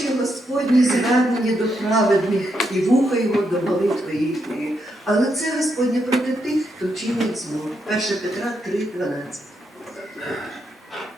очі Господні звернені до праведних, і вуха його до молитви їхньої. Але це Господнє проти тих, хто чинить зло. 1 Петра 3,12.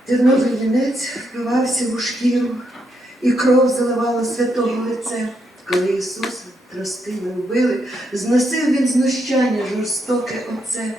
Терновий вінець впивався у шкіру, і кров заливала святого лице. Коли Ісуса тростили вбили, зносив він знущання жорстоке оце.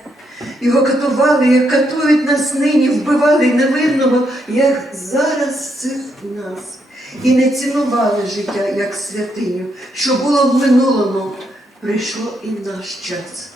Його катували, як катують нас нині, вбивали невинного, як зараз цих нас. І не цінували життя, як святиню, що було в минулому, прийшло і в наш час.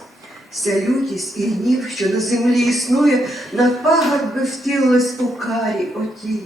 Вся лютість і гнів, що на землі існує, на пагорби втілилась у карі отій,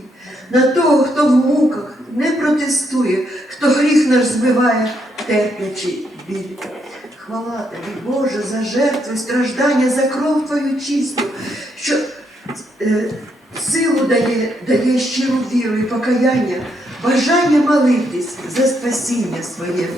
на того, хто в муках не протестує, хто гріх наш збиває, терплячи біль. Хвала тобі, Боже, за жертву, страждання, за кров твою чисту, що е, силу дає, дає щиру віру і покаяння, бажання молитись за спасіння своє.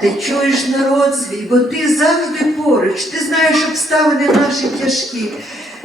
Ти чуєш народ свій, бо ти завжди поруч, ти знаєш обставини наші тяжкі,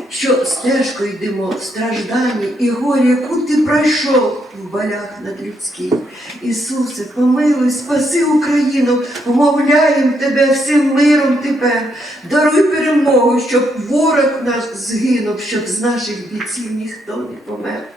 що стежкою йдемо в стражданні і горі, яку ти пройшов в болях надлюдських. Ісусе, помилуй, спаси Україну, вмовляєм тебе всім миром тепер. Даруй перемогу, щоб ворог наш згинув, щоб з наших бійців ніхто не помер.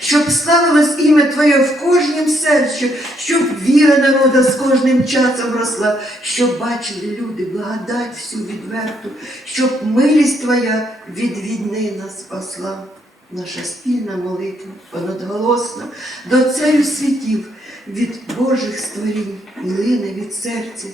Щоб славилось ім'я Твоє в кожнім серці, щоб віра народа з кожним часом росла, щоб бачили люди благодать всю відверту, щоб милість Твоя від війни нас спасла. Наша спільна молитва понадголосна до царю світів від Божих створінь і від серця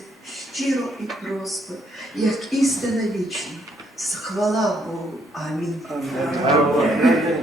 щиро і просто, як істина вічна. Хвала Богу. Амінь. Амінь.